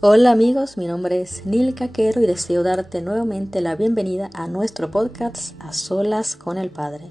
Hola amigos, mi nombre es Nil Caquero y deseo darte nuevamente la bienvenida a nuestro podcast A Solas con el Padre.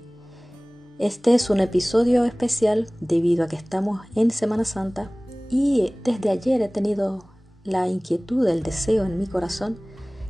Este es un episodio especial debido a que estamos en Semana Santa y desde ayer he tenido la inquietud, el deseo en mi corazón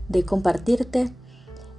de compartirte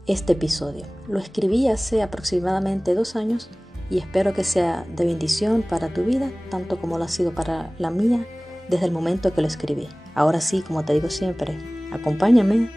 este episodio. Lo escribí hace aproximadamente dos años y espero que sea de bendición para tu vida, tanto como lo ha sido para la mía desde el momento que lo escribí. Ahora sí, como te digo siempre, acompáñame.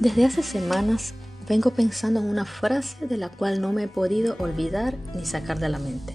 Desde hace semanas vengo pensando en una frase de la cual no me he podido olvidar ni sacar de la mente.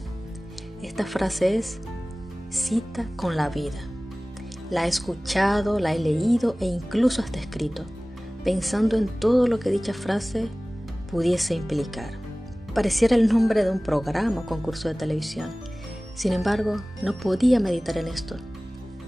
Esta frase es cita con la vida. La he escuchado, la he leído e incluso hasta escrito, pensando en todo lo que dicha frase pudiese implicar. Pareciera el nombre de un programa o concurso de televisión. Sin embargo, no podía meditar en esto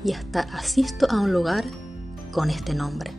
y hasta asisto a un lugar con este nombre.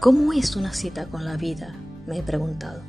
¿Cómo es una cita con la vida? Me he preguntado.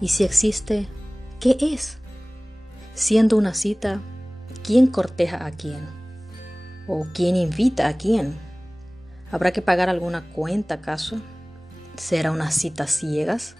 Y si existe, ¿qué es? Siendo una cita, ¿quién corteja a quién? ¿O quién invita a quién? ¿Habrá que pagar alguna cuenta acaso? ¿Será una cita ciegas?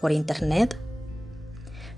¿Por internet?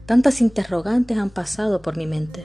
Tantas interrogantes han pasado por mi mente.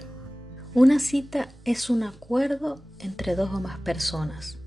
Una cita es un acuerdo entre dos o más personas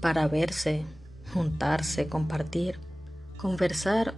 para verse, juntarse, compartir, conversar,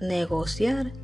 negociar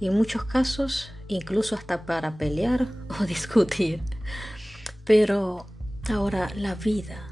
y en muchos casos incluso hasta para pelear o discutir. Pero ahora la vida,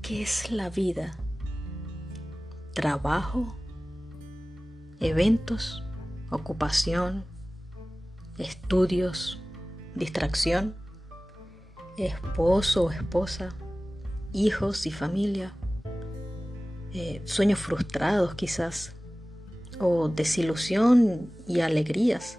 ¿qué es la vida? Trabajo, eventos, ocupación, estudios, distracción esposo o esposa, hijos y familia, eh, sueños frustrados quizás, o desilusión y alegrías,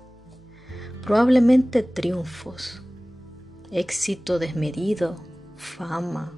probablemente triunfos, éxito desmedido, fama,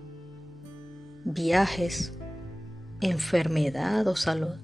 viajes, enfermedad o salud,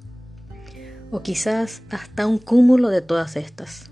o quizás hasta un cúmulo de todas estas.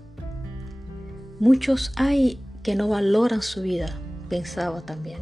Muchos hay que no valoran su vida pensaba también.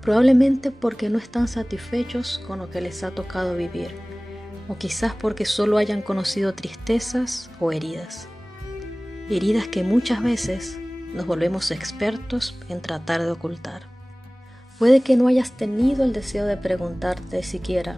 Probablemente porque no están satisfechos con lo que les ha tocado vivir, o quizás porque solo hayan conocido tristezas o heridas. Heridas que muchas veces nos volvemos expertos en tratar de ocultar. Puede que no hayas tenido el deseo de preguntarte siquiera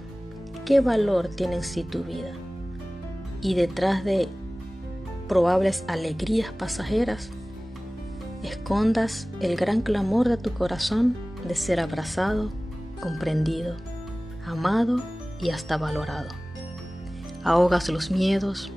qué valor tiene en sí tu vida. Y detrás de probables alegrías pasajeras, escondas el gran clamor de tu corazón de ser abrazado, comprendido, amado y hasta valorado. Ahogas los miedos,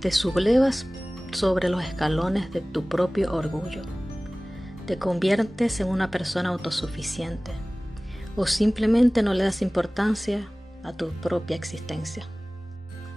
te sublevas sobre los escalones de tu propio orgullo, te conviertes en una persona autosuficiente o simplemente no le das importancia a tu propia existencia.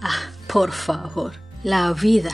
Ah, por favor, la vida.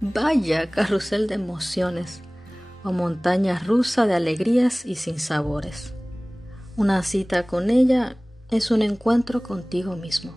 Vaya carrusel de emociones o montaña rusa de alegrías y sinsabores. Una cita con ella es un encuentro contigo mismo,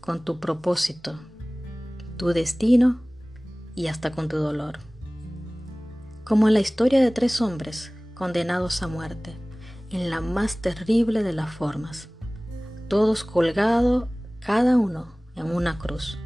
con tu propósito, tu destino y hasta con tu dolor. Como en la historia de tres hombres condenados a muerte, en la más terrible de las formas, todos colgados, cada uno en una cruz,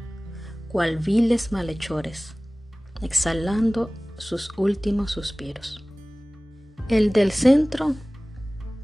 cual viles malhechores, exhalando sus últimos suspiros. El del centro,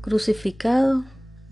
crucificado,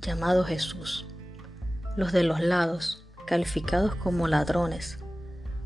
llamado Jesús. Los de los lados, calificados como ladrones.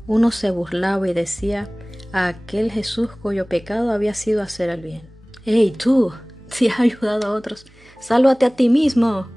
Uno se burlaba y decía a aquel Jesús cuyo pecado había sido hacer el bien. ¡Hey tú! Si has ayudado a otros, sálvate a ti mismo.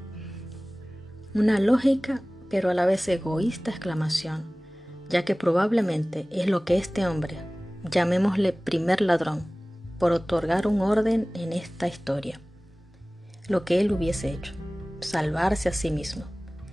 Una lógica pero a la vez egoísta exclamación, ya que probablemente es lo que este hombre llamémosle primer ladrón, por otorgar un orden en esta historia. Lo que él hubiese hecho, salvarse a sí mismo,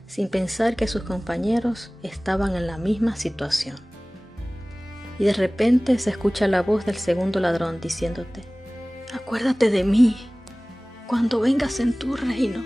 sin pensar que sus compañeros estaban en la misma situación. Y de repente se escucha la voz del segundo ladrón diciéndote, acuérdate de mí cuando vengas en tu reino.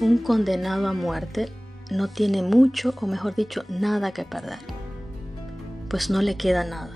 Un condenado a muerte no tiene mucho, o mejor dicho, nada que perder pues no le queda nada,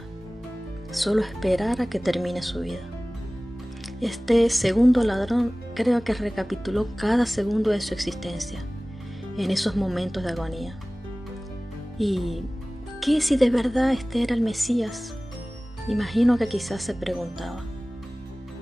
solo esperar a que termine su vida. Este segundo ladrón creo que recapituló cada segundo de su existencia en esos momentos de agonía. ¿Y qué si de verdad este era el Mesías? Imagino que quizás se preguntaba.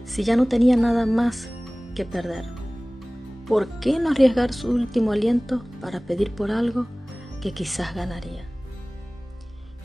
Si ya no tenía nada más que perder, ¿por qué no arriesgar su último aliento para pedir por algo que quizás ganaría?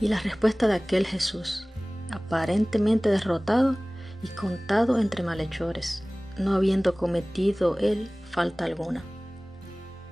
Y la respuesta de aquel Jesús, aparentemente derrotado y contado entre malhechores, no habiendo cometido él falta alguna.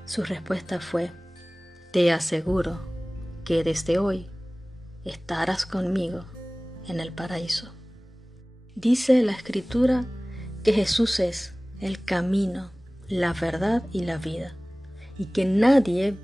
Su respuesta fue, te aseguro que desde hoy estarás conmigo en el paraíso. Dice la escritura que Jesús es el camino, la verdad y la vida, y que nadie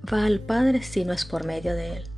va al Padre si no es por medio de Él.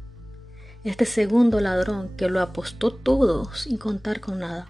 Este segundo ladrón que lo apostó todo sin contar con nada,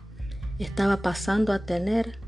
estaba pasando a tener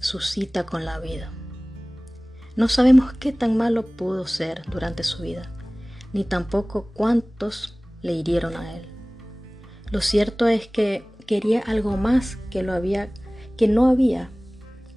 su cita con la vida. No sabemos qué tan malo pudo ser durante su vida, ni tampoco cuántos le hirieron a él. Lo cierto es que quería algo más que lo había que no había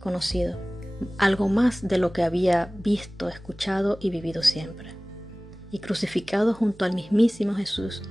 conocido, algo más de lo que había visto, escuchado y vivido siempre y crucificado junto al mismísimo Jesús,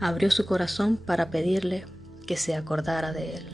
abrió su corazón para pedirle que se acordara de él.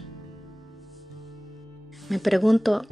Me pregunto,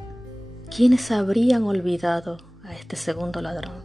¿quiénes habrían olvidado a este segundo ladrón?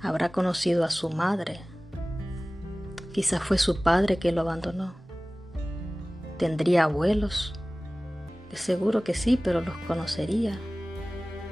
¿Habrá conocido a su madre? Quizás fue su padre que lo abandonó. ¿Tendría abuelos? seguro que sí, pero los conocería.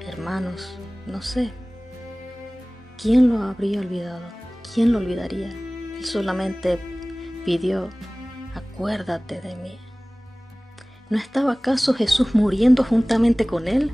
Hermanos, no sé. ¿Quién lo habría olvidado? ¿Quién lo olvidaría? Él solamente pidió, acuérdate de mí. ¿No estaba acaso Jesús muriendo juntamente con él?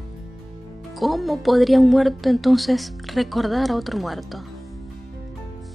¿Cómo podría un muerto entonces recordar a otro muerto?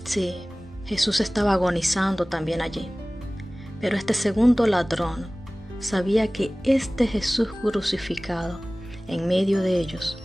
Sí, Jesús estaba agonizando también allí. Pero este segundo ladrón sabía que este Jesús crucificado en medio de ellos,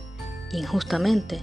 injustamente,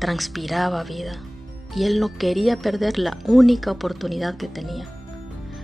transpiraba vida y él no quería perder la única oportunidad que tenía.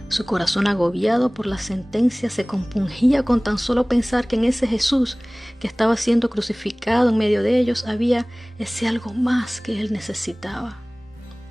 Su corazón agobiado por la sentencia se compungía con tan solo pensar que en ese Jesús que estaba siendo crucificado en medio de ellos había ese algo más que él necesitaba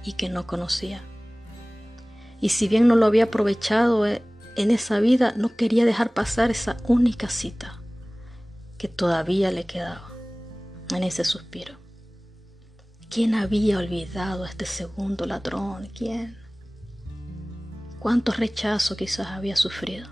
y que no conocía. Y si bien no lo había aprovechado eh, en esa vida, no quería dejar pasar esa única cita que todavía le quedaba en ese suspiro. ¿Quién había olvidado a este segundo ladrón? ¿Quién? ¿Cuánto rechazo quizás había sufrido?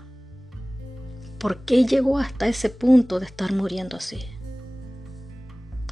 ¿Por qué llegó hasta ese punto de estar muriendo así?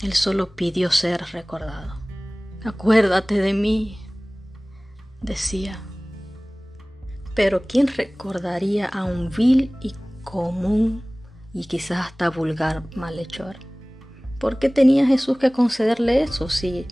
Él solo pidió ser recordado. Acuérdate de mí, decía. Pero ¿quién recordaría a un vil y común y quizás hasta vulgar malhechor? ¿Por qué tenía Jesús que concederle eso si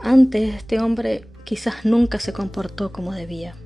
antes este hombre quizás nunca se comportó como debía?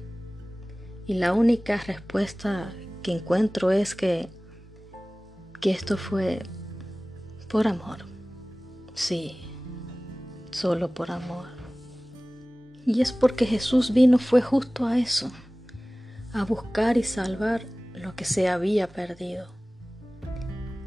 Y la única respuesta que encuentro es que, que esto fue por amor. Sí, solo por amor. Y es porque Jesús vino fue justo a eso, a buscar y salvar lo que se había perdido.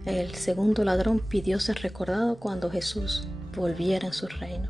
El segundo ladrón pidió ser recordado cuando Jesús volviera en su reino.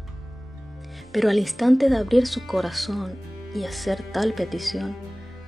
Pero al instante de abrir su corazón y hacer tal petición,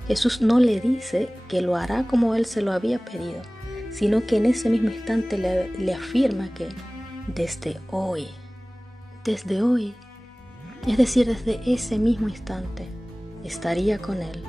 Jesús no le dice que lo hará como él se lo había pedido, sino que en ese mismo instante le, afirma que desde hoy, desde hoy, es decir, desde ese mismo instante, estaría con él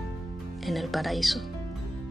en el paraíso.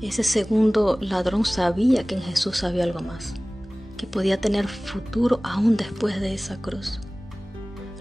Ese segundo ladrón sabía que en Jesús había algo más, que podía tener futuro aún después de esa cruz.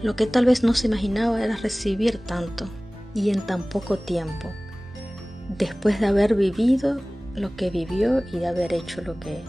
Lo que tal vez no se imaginaba era recibir tanto y en tan poco tiempo, después de haber vivido lo que vivió y de haber hecho lo que,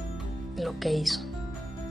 lo que hizo.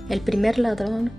El primer ladrón,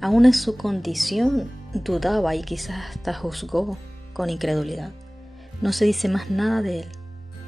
aún en su condición, dudaba y quizás hasta juzgó con incredulidad. No se dice más nada de él.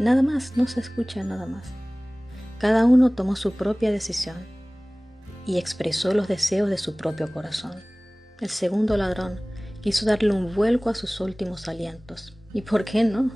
Nada más, no se escucha nada más. Cada uno tomó su propia decisión y expresó los deseos de su propio corazón. El segundo ladrón quiso darle un vuelco a sus últimos alientos. ¿Y por qué no?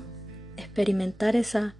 Experimentar esa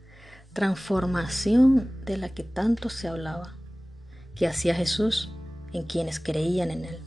transformación de la que tanto se hablaba. que hacía Jesús en quienes creían en Él.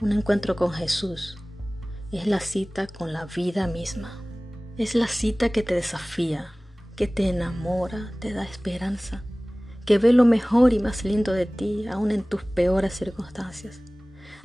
Un encuentro con Jesús es la cita con la vida misma. Es la cita que te desafía, que te enamora, te da esperanza, que ve lo mejor y más lindo de ti aún en tus peores circunstancias,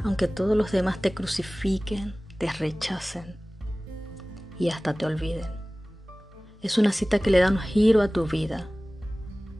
aunque todos los demás te crucifiquen, te rechacen y hasta te olviden. Es una cita que le da un giro a tu vida,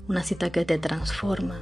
una cita que te transforma,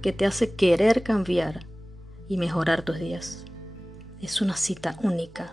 que te hace querer cambiar y mejorar tus días. Es una cita única,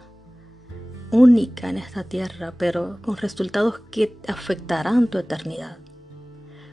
única en esta tierra, pero con resultados que afectarán tu eternidad.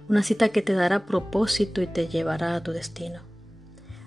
Una cita que te dará propósito y te llevará a tu destino.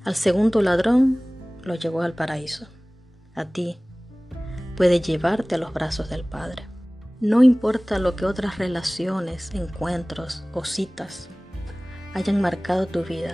Al segundo ladrón lo llevó al paraíso. A ti puede llevarte a los brazos del Padre. No importa lo que otras relaciones, encuentros o citas hayan marcado tu vida,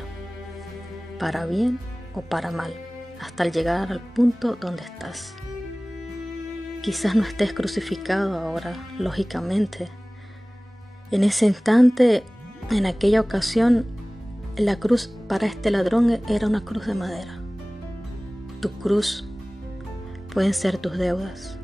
para bien o para mal, hasta llegar al punto donde estás. Quizás no estés crucificado ahora, lógicamente. En ese instante, en aquella ocasión, la cruz para este ladrón era una cruz de madera. Tu cruz pueden ser tus deudas,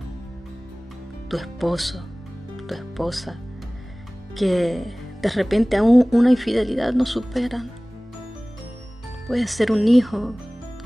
tu esposo, tu esposa, que de repente aún una infidelidad no superan. Puede ser un hijo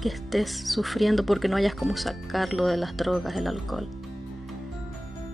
que estés sufriendo porque no hayas cómo sacarlo de las drogas, el alcohol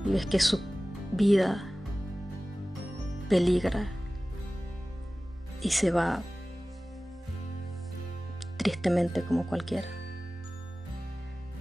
y ves que su vida peligra y se va tristemente como cualquiera.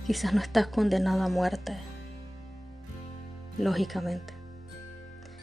Quizás no estás condenado a muerte, lógicamente,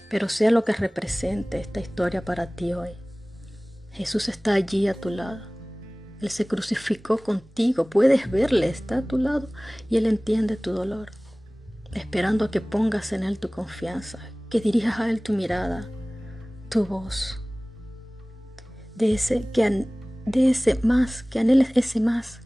pero sea lo que represente esta historia para ti hoy, Jesús está allí a tu lado. Él se crucificó contigo, puedes verle, está a tu lado y Él entiende tu dolor esperando a que pongas en Él tu confianza, que dirijas a Él tu mirada, tu voz, de ese, que, de ese más, que anheles ese más,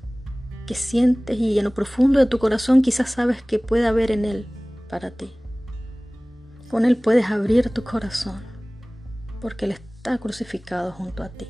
que sientes y en lo profundo de tu corazón quizás sabes que puede haber en Él para ti. Con Él puedes abrir tu corazón, porque Él está crucificado junto a ti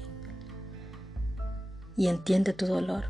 y entiende tu dolor.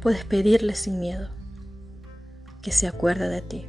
Puedes pedirle sin miedo que se acuerde de ti.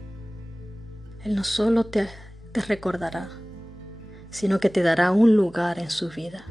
Él no solo te, te recordará, sino que te dará un lugar en su vida.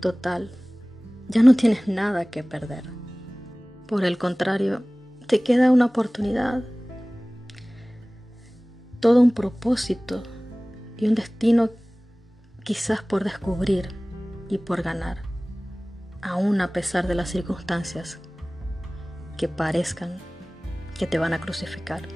Total, ya no tienes nada que perder. Por el contrario, te queda una oportunidad, todo un propósito y un destino quizás por descubrir y por ganar, aún a pesar de las circunstancias que parezcan que te van a crucificar.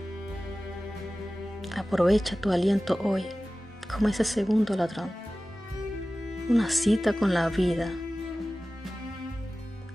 Aprovecha tu aliento hoy como ese segundo ladrón. Una cita con la vida,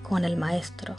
con el Maestro.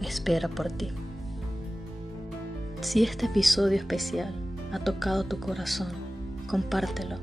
Espera por ti. Si este episodio especial ha tocado tu corazón, compártelo.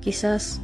Quizás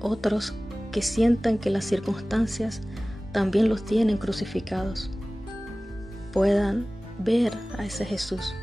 otros que sientan que las circunstancias también los tienen crucificados puedan ver a ese Jesús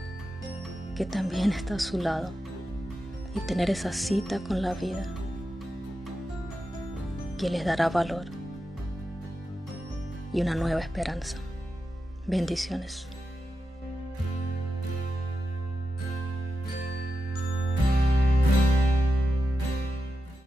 que también está a su lado y tener esa cita con la vida que les dará valor y una nueva esperanza. Bendiciones.